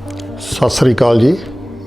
ਸਤਿ ਸ੍ਰੀ ਅਕਾਲ ਜੀ।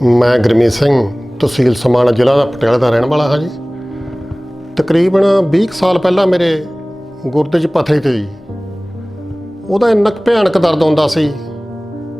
ਮੈਂ ਗੁਰਮੀਤ ਸਿੰਘ, ਤਹਿਸੀਲ ਸਮਾਣਾ ਜ਼ਿਲ੍ਹਾ ਦਾ ਪਟਿਆਲਾ ਦਾ ਰਹਿਣ ਵਾਲਾ ਹਾਂ ਜੀ। ਤਕਰੀਬਨ 20 ਕੁ ਸਾਲ ਪਹਿਲਾਂ ਮੇਰੇ ਗੁਰਦੇ 'ਚ ਪਥਰੀ ਤੇ ਜੀ, ਉਹਦਾ ਇੰਨਾ ਕੁ ਭਿਆਨਕ ਦਰਦ ਹੁੰਦਾ ਸੀ,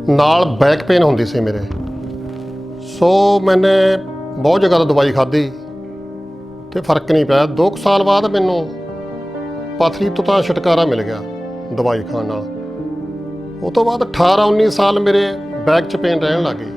ਨਾਲ ਬੈਕ ਪੇਨ ਹੁੰਦੀ ਸੀ ਮੇਰੇ। ਸੋ ਮੈਨੇ ਬਹੁਤ ਜਗ੍ਹਾ ਤੋਂ ਦਵਾਈ ਖਾਧੀ ਤੇ ਫ਼ਰਕ ਨਹੀਂ ਪਿਆ। 2 ਸਾਲ ਬਾਅਦ ਮੈਨੂੰ ਪਥਰੀ ਤੋਂ ਤਾਂ ਛੁਟਕਾਰਾ ਮਿਲ ਗਿਆ ਦਵਾਈ ਖਾਣ ਨਾਲ। ਉਹ ਤੋਂ ਬਾਅਦ 18 19 ਸਾਲ ਮੇਰੇ ਬੈਕ 'ਚ ਪੇਨ ਰਹਿਣ ਲੱਗ ਗਈ।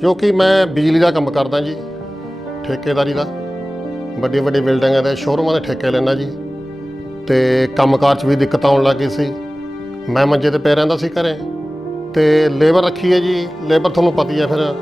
ਕਿਉਂਕਿ ਮੈਂ ਬਿਜਲੀ ਦਾ ਕੰਮ ਕਰਦਾ ਜੀ, ਠੇਕੇਦਾਰੀ ਦਾ। ਵੱਡੀ ਵੱਡੇ ਬਿਲਡਿੰਗਾਂ ਦੇ ਸ਼ੋਰੂਮਾਂ ਦੇ ਠੇਕੇ ਲੈਣਾ ਜੀ। ਤੇ ਕੰਮਕਾਰ 'ਚ ਵੀ ਦਿੱਕਤ ਆਉਣ ਲੱਗ ਗਈ ਸੀ। ਮੈਂ ਮੰਜੇ ਤੇ ਪੈ ਰਹਿੰਦਾ ਸੀ ਘਰੇ। ਤੇ ਲੇਬਰ ਰੱਖੀ ਹੈ ਜੀ ਲੇਬਰ ਤੁਹਾਨੂੰ ਪਤੀ ਹੈ ਫਿਰ,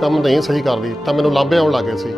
ਕੰਮ ਨਹੀਂ ਸਹੀ ਕਰਦੀ, ਤਾਂ ਮੈਨੂੰ ਲਾਂਭੇ ਆਉਣ ਲੱਗੇ ਸੀ।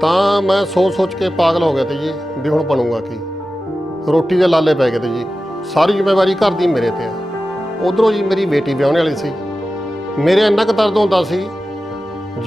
ਤਾਂ ਮੈਂ ਸੋਚ ਸੋਚ ਕੇ ਪਾਗਲ ਹੋ ਗਿਆ ਤੇ ਜੀ, ਵੀ ਹੁਣ ਬਣੂਗਾ ਕੀ। ਰੋਟੀ ਦੇ ਲਾਲੇ ਪੈ ਗਏ ਤੇ ਜੀ। ਸਾਰੀ ਜ਼ਿੰਮੇਵਾਰੀ ਘਰ ਦੀ ਮੇਰੇ ਤੇ ਆ। ਉਧਰੋਂ ਜੀ ਮੇਰੀ ਬੇਟੀ ਵਿਆਹਣ ਵਾਲੀ ਸੀ। ਮੇਰੇ ਇੰਨਾ ਕੁ ਦਰਦ ਹੁੰਦਾ ਸੀ,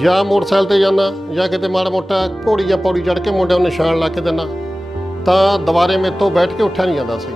ਜਾਂ ਮੋਟਰਸਾਈਕਲ ਤੇ ਜਾਣਾ ਜਾਂ ਕਿਤੇ ਮਾੜਾ ਮੋਟਾ ਘੋੜੀ ਜਾਂ ਪੌੜੀ ਚੜ੍ਹ ਕੇ ਮੁੰਡਿਆਂ ਨੂੰ ਨਿਸ਼ਾਨ ਲਾ ਕੇ ਦੇਣਾ ਤਾਂ ਦੁਬਾਰੇ ਮੇਰੇ ਤੋਂ ਬੈਠ ਕੇ ਉੱਠਿਆ ਨਹੀਂ ਜਾਂਦਾ ਸੀ।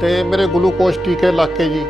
ਤੇ ਮੇਰੇ ਗਲੂਕੋਜ਼ ਟੀਕੇ ਲਾ ਕੇ ਜੀ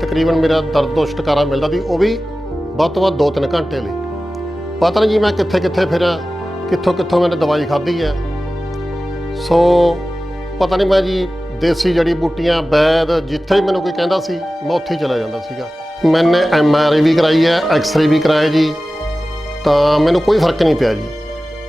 ਤਕਰੀਬਨ ਮੇਰਾ ਦਰਦ ਤੋਂ ਛੁਟਕਾਰਾ ਮਿਲਦਾ ਸੀ, ਉਹ ਵੀ ਵੱਧ ਤੋਂ ਵੱਧ 2-3 ਘੰਟੇ ਲਈ। ਪਤਾ ਨਹੀਂ ਜੀ ਮੈਂ ਕਿੱਥੇ ਕਿੱਥੇ ਫਿਰਿਆ, ਕਿੱਥੋਂ ਕਿੱਥੋਂ ਮੈंने ਦਵਾਈ ਖਾਧੀ ਹੈ। ਸੋ ਪਤਾ ਨਹੀਂ ਮੈਂ ਜੀ ਦੇਸੀ ਜੜੀ ਬੂਟੀਆਂ ਬੈਦ ਜਿੱਥੇ ਵੀ ਮੈਨੂੰ ਕੋਈ ਕਹਿੰਦਾ ਸੀ, ਮੈਂ ਉੱਥੇ ਹੀ ਚਲਾ ਜਾਂਦਾ ਸੀਗਾ। ਮੈਨੇ ਐਮ ਆਰ ਆਈ ਵੀ ਕਰਾਈ ਹੈ, ਐਕਸ-ਰੇ ਵੀ ਕਰਾਇਆ ਜੀ। ਤਾਂ ਮੈਨੂੰ ਕੋਈ ਫ਼ਰਕ ਨਹੀਂ ਪਿਆ ਜੀ।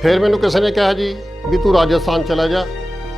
ਫਿਰ ਮੈਨੂੰ ਕਿਸੇ ਨੇ ਕਿਹਾ ਜੀ ਵੀ ਤੂੰ ਰਾਜਸਥਾਨ ਚਲਾ ਜਾ,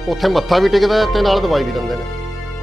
ਉੱਥੇ ਮੱਥਾ ਵੀ ਟਿਕਦਾ ਹੈ ਤੇ ਨਾਲ ਦਵਾਈ ਵੀ ਦਿੰਦੇ ਨੇ।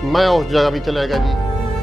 ਮੈਂ ਉਸ ਜਗ੍ਹਾ ਵੀ ਚਲਾ ਗਿਆ ਜੀ,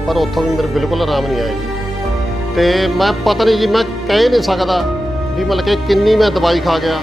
ਪਰ ਉੱਥੋਂ ਵੀ ਮੇਰੇ ਬਿਲਕੁਲ ਆਰਾਮ ਨਹੀਂ ਆਇਆ ਜੀ। ਤੇ ਮੈਂ ਪਤਾ ਨਹੀਂ ਜੀ, ਮੈਂ ਕਹਿ ਨਹੀਂ ਸਕਦਾ ਵੀ ਮਤਲਬ ਕਿ ਕਿੰਨੀ ਮੈਂ ਦਵਾਈ ਖਾ ਗਿਆ।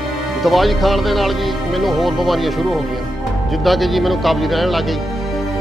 ਦਵਾਈ ਖਾਣ ਦੇ ਨਾਲ ਜੀ ਮੈਨੂੰ ਹੋਰ ਬਿਮਾਰੀਆਂ ਸ਼ੁਰੂ ਹੋ ਗਈਆਂ। ਜਿੱਦਾਂ ਕਿ ਜੀ ਮੈਨੂੰ ਕਬਜ਼ ਰਹਿਣ ਲੱਗ ਗਈ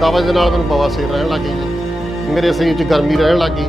ਕਬਜ਼ ਦੇ ਨਾਲ ਮੈਨੂੰ ਬਵਾਸੀਰ ਰਹਿਣ ਲੱਗ ਗਈ ਜੀ। ਮੇਰੇ ਸਰੀਰ 'ਚ ਗਰਮੀ ਰਹਿਣ ਲੱਗ ਗਈ।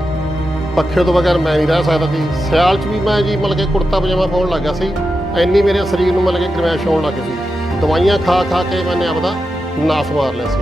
ਪੱਖੇ ਤੋਂ ਬਗੈਰ ਮੈਂ ਨਹੀਂ ਰਹਿ ਸਕਦਾ ਸੀ। ਸਿਆਲ 'ਚ ਵੀ ਮੈਂ ਜੀ ਮਤਲਬ ਕਿ ਕੁੜਤਾ ਪਜਾਮਾ ਪਾਉਣ ਲੱਗਾ ਸੀ। ਇੰਨੀ ਮੇਰੇ ਸਰੀਰ ਨੂੰ ਮਤਲਬ ਕਿ ਗਰਮੈਸ਼ ਹੋਣ ਲੱਗ ਸੀ। ਦਵਾਈਆਂ ਖਾ ਖਾ ਕੇ ਮੈਨੇ ਆਪਦਾ ਨਾਸ ਮਾਰ ਲਿਆ ਸੀ।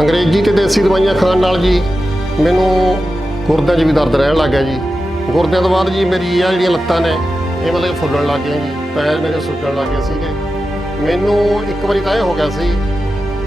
ਅੰਗਰੇਜ਼ੀ ਤੇ ਦੇਸੀ ਦਵਾਈਆਂ ਖਾਣ ਨਾਲ ਜੀ ਮੈਨੂੰ ਗੁਰਦਿਆਂ 'ਚ ਵੀ ਦਰਦ ਰਹਿਣ ਲੱਗ ਗਿਆ ਜੀ। ਗੁਰਦਿਆਂ ਤੋਂ ਬਾਅਦ ਜੀ ਮੇਰੀ ਆ ਜਿਹੜੀਆਂ ਲੱਤਾਂ ਨੇ, ਇਹ ਮਤਲਬ ਕਿ ਫੁੱਲਣ ਲੱਗ ਗਈਆਂ ਜੀ। ਪੈਰ ਮੇਰੇ ਸੁੱਜਣ ਲੱਗ ਗਏ ਸੀਗੇ। ਮੈਨੂੰ ਇੱਕ ਵਾਰੀ ਤਾਂ ਇਹ ਹੋ ਗਿਆ ਸੀ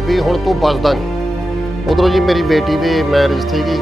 ਵੀ ਹੁਣ ਤੂੰ ਬਚਦਾ ਨਹੀਂ। ਉਧਰੋਂ ਜੀ ਮੇਰੀ ਬੇਟੀ ਦੀ ਮੈਰਿਜ ਸੀਗੀ,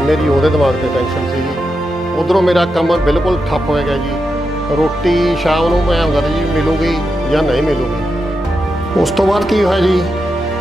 ਮੇਰੀ ਉਹਦੇ ਦਿਮਾਗ ਤੇ ਟੈਨਸ਼ਨ ਸੀਗੀ। ਉਧਰੋਂ ਮੇਰਾ ਕੰਮ ਬਿਲਕੁਲ ਠੱਪ ਹੋ ਗਿਆ ਜੀ। ਰੋਟੀ ਸ਼ਾਮ ਨੂੰ ਮੈਂ ਹੁੰਦਾ ਜੀ ਮਿਲੂਗੀ ਜਾਂ ਨਹੀਂ ਮਿਲੂਗੀ। ਉਸ ਤੋਂ ਬਾਅਦ ਕੀ ਹੋਇਆ ਜੀ?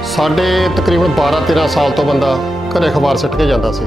ਸਾਡੇ ਤਕਰੀਬਨ 12 13 ਸਾਲ ਤੋਂ ਬੰਦਾ ਘਰੇ ਅਖਬਾਰ ਸਿੱਟ ਕੇ ਜਾਂਦਾ ਸੀ।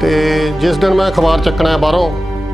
ਤੇ ਜਿਸ ਦਿਨ ਮੈਂ ਅਖਬਾਰ ਚੱਕਣਾ ਹੈ ਬਾਹਰੋਂ,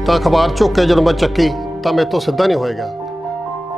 ਤਾਂ ਅਖਬਾਰ ਝੁੱਕ ਕੇ ਜਦੋਂ ਮੈਂ ਚੱਕੀ, ਤਾਂ ਮੇਰੇ ਤੋਂ ਸਿੱਧਾ ਨਹੀਂ ਹੋਏਗਾ।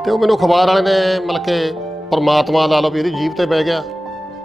ਤੇ ਉਹ ਮੈਨੂੰ ਅਖਬਾਰ ਵਾਲੇ ਨੇ ਮਤਲਬ ਕਿ ਪਰਮਾਤਮਾ ਲਾ ਲਓ ਵੀ ਇਹਦੀ ਜੀਭ ਤੇ ਬਹਿ ਗਿਆ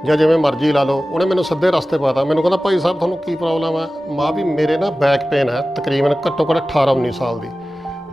ਜਾਂ ਜਿਵੇਂ ਮਰਜ਼ੀ ਲਾ ਲਓ, ਉਹਨੇ ਮੈਨੂੰ ਸਿੱਧੇ ਰਸਤੇ ਪਾਤਾ। ਮੈਨੂੰ ਕਹਿੰਦਾ, ਭਾਈ ਸਾਹਿਬ, ਤੁਹਾਨੂੰ ਕੀ ਪ੍ਰੋਬਲਮ ਹੈ ਮਾਂ ਵੀ ਮੇਰੇ ਨਾ ਬੈਕ ਪੇਨ ਹੈ, ਤਕਰੀਬਨ ਘੱਟੋ ਘੱਟ 18 19 ਸਾਲ ਦੀ,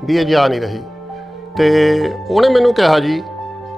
ਵੀ ਇਹ ਜਾ ਨਹੀਂ ਰਹੀ। ਤੇ ਉਹਨੇ ਮੈਨੂੰ ਕਿਹਾ ਜੀ,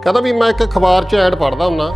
ਕਹਿੰਦਾ ਵੀ ਮੈਂ ਇੱਕ ਅਖਬਾਰ 'ਚ ਐਡ ਪੜ੍ਹਦਾ ਹੁੰਨਾ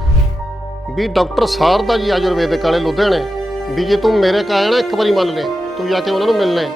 ਵੀ ਡਾਕਟਰ ਸਾਰਦਾ ਜੀ ਆਯੁਰਵੈਦਿਕ ਵਾਲੇ ਲੁਧਿਆਣੇ ਵੀ ਜੇ ਤੂੰ ਮੇਰੇ ਕਾ ਆਇਆ ਨਾ, ਇੱਕ ਵਾਰੀ ਮੰਨ ਲੈ, ਤੂੰ ਜਾ ਕੇ ਉਹਨਾਂ ਨੂੰ ਮਿਲ ਲੈ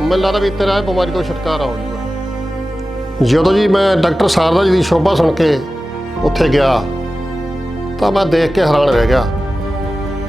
ਮੈਨੂੰ ਲੱਗਦਾ ਵੀ ਤੇਰਾ ਇਹ ਬਿਮਾਰੀ ਤੋਂ ਛੁਟਕਾਰਾ ਹੋ ਜਾਊਗਾ ਜਦੋਂ ਜੀ ਮੈਂ ਡਾਕਟਰ ਸਾਰਦਾ ਜੀ ਦੀ ਸ਼ੋਭਾ ਸੁਣ ਕੇ ਉੱਥੇ ਗਿਆ, ਤਾਂ ਮੈਂ ਦੇਖ ਕੇ ਹੈਰਾਨ ਰਹਿ ਗਿਆ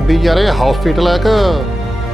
ਵੀ ਯਾਰ ਇਹ ਹਸਪੀਟਲ ਹੈ ਕਿ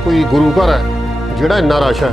ਕੋਈ ਗੁਰੂ ਘਰ ਹੈ, ਜਿਹੜਾ ਇੰਨਾ ਰਸ਼ ਹੈ।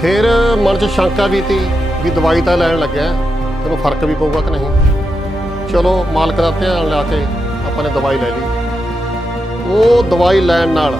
ਫਿਰ ਮਨ 'ਚ ਸ਼ੰਕਾ ਵੀ ਤੀ ਵੀ ਦਵਾਈ ਤਾਂ ਲੈਣ ਲੱਗਿਆ, ਤੈਨੂੰ ਫ਼ਰਕ ਵੀ ਪਊਗਾ ਕਿ ਨਹੀਂ? ਚਲੋ ਮਾਲਕ ਦਾ ਧਿਆਨ ਲਾ ਕੇ ਆਪਾਂ ਨੇ ਦਵਾਈ ਲੈ ਲਈ। ਉਹ ਦਵਾਈ ਲੈਣ ਨਾਲ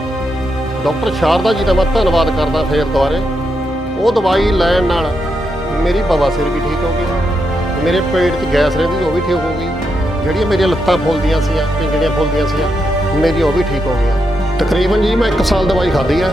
ਡਾਕਟਰ ਸ਼ਾਰਦਾ ਜੀ ਦਾ ਮੈਂ ਧੰਨਵਾਦ ਕਰਦਾ ਫੇਰ ਦੁਬਾਰੇ। ਉਹ ਦਵਾਈ ਲੈਣ ਨਾਲ ਮੇਰੀ ਬਵਾਸੀਰ ਵੀ ਠੀਕ ਹੋ ਗਈ। ਮੇਰੇ ਪੇਟ 'ਚ ਗੈਸ ਰਹਿੰਦੀ, ਉਹ ਵੀ ਠੀਕ ਹੋ ਗਈ। ਜਿਹੜੀਆਂ ਮੇਰੀਆਂ ਲੱਤਾਂ ਫੁੱਲਦੀਆਂ ਸੀਆਂ, ਪਿੰਜੜੀਆਂ ਫੁੱਲਦੀਆਂ ਸੀਆਂ, ਮੇਰੀ ਉਹ ਵੀ ਠੀਕ ਹੋ ਗਈਆਂ। ਤਕਰੀਬਨ ਜੀ, ਮੈਂ 1 ਸਾਲ ਦਵਾਈ ਖਾਧੀ ਆ।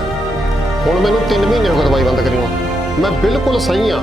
ਹੁਣ ਮੈਨੂੰ 3 ਮਹੀਨੇ ਹੋ ਗਏ ਦਵਾਈ ਬੰਦ ਕਰੀ ਨੂੰ। ਮੈਂ ਬਿਲਕੁਲ ਸਹੀ ਆ।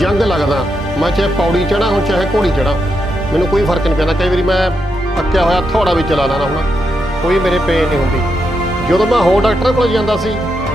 ਯੰਗ ਲੱਗਦਾ। ਮੈਂ ਚਾਹੇ ਪੌੜੀ ਚੜਾ ਹੁਣ ਚਾਹੇ ਘੋੜੀ ਚੜਾ ਮੈਨੂੰ ਕੋਈ ਫ਼ਰਕ ਨਹੀਂ ਪੈਂਦਾ। ਕਈ ਵਾਰੀ ਮੈਂ ਅੱਕਿਆ ਹੋਇਆ ਥੋੜਾ ਵੀ ਚਲਾ ਲੈਣਾ ਹੁਣ ਕੋਈ ਮੇਰੇ ਪੇਨ ਨਹੀਂ ਹੁੰਦੀ। ਜਦੋਂ ਮੈਂ ਹੋਰ ਡਾਕਟਰ ਕੋਲ ਜਾਂਦਾ ਸੀ,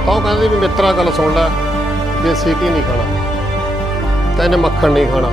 ਤਾਂ ਉਹ ਕਹਿੰਦੇ ਵੀ ਮਿੱਤਰਾ, ਗੱਲ ਸੁਣ ਲੈ। ਦੇਸੀ ਘੀ ਨਹੀਂ ਖਾਣਾ। ਤੈਨੇ ਮੱਖਣ ਨਹੀਂ ਖਾਣਾ,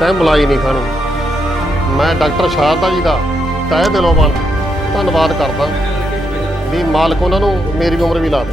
ਤੈਂ ਮਲਾਈ ਨਹੀਂ ਖਾਣੀ। ਮੈਂ ਡਾਕਟਰ ਸ਼ਾਰਦਾ ਜੀ ਦਾ ਤਹਿ ਦਿਲੋਂ ਮਨ ਧੰਨਵਾਦ ਕਰਦਾ ਵੀ ਮਾਲਕ ਉਹਨਾਂ ਨੂੰ ਮੇਰੀ ਉਮਰ ਵੀ ਲਾ ਦੇ,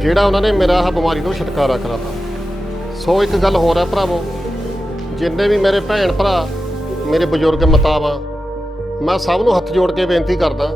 ਜਿਹੜਾ ਉਹਨਾਂ ਨੇ ਮੇਰਾ ਆਹ ਬਿਮਾਰੀ ਤੋਂ ਛੁਟਕਾਰਾ ਕਰਾਤਾ ਸੋ ਇੱਕ ਗੱਲ ਹੋਰ ਹੈ ਭਰਾਵੋ, ਜਿੰਨੇ ਵੀ ਮੇਰੇ ਭੈਣ ਭਰਾ, ਮੇਰੇ ਬਜ਼ੁਰਗ ਮਤਾਵਾ, ਮੈਂ ਸਭ ਨੂੰ ਹੱਥ ਜੋੜ ਕੇ ਬੇਨਤੀ ਕਰਦਾ,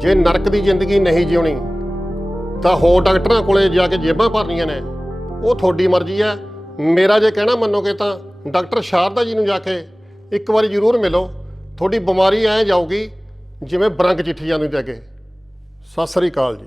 ਜੇ ਨਰਕ ਦੀ ਜ਼ਿੰਦਗੀ ਨਹੀਂ ਜਿਉਣੀ, ਤਾਂ ਹੋਰ ਡਾਕਟਰਾਂ ਕੋਲੇ ਜਾ ਕੇ ਜੇਬਾਂ ਭਰਨੀਆਂ ਨੇ, ਉਹ ਤੁਹਾਡੀ ਮਰਜ਼ੀ ਹੈ ਮੇਰਾ ਜੇ ਕਹਿਣਾ ਮੰਨੋਗੇ ਤਾਂ ਡਾਕਟਰ ਸ਼ਾਰਦਾ ਜੀ ਨੂੰ ਜਾ ਕੇ ਇੱਕ ਵਾਰੀ ਜ਼ਰੂਰ ਮਿਲੋ। ਤੁਹਾਡੀ ਬਿਮਾਰੀ ਐ ਜਾਊਗੀ ਜਿਵੇਂ ਬਰੰਗ ਚਿੱਠੀ ਜਾਂਦੀ ਤੇ ਅੱਗੇ ਸਤਿ ਸ੍ਰੀ ਅਕਾਲ ਜੀ।